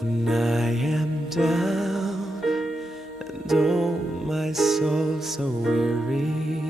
When I am down and oh my soul so weary.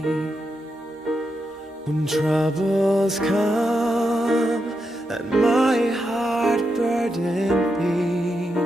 When troubles come and my heart burden be.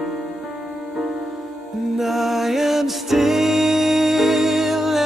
And I am still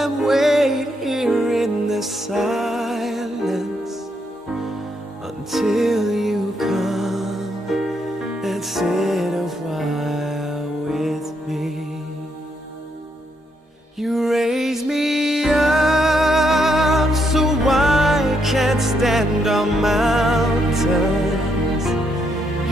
and wait here in the silence Until you come and say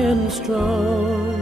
Am strong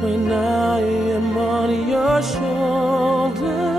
when I am on your shoulders.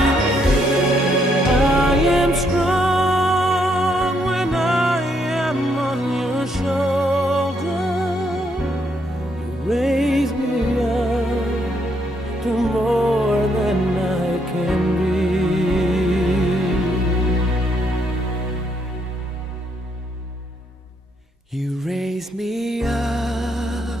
raise me up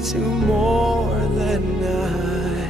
to more than I.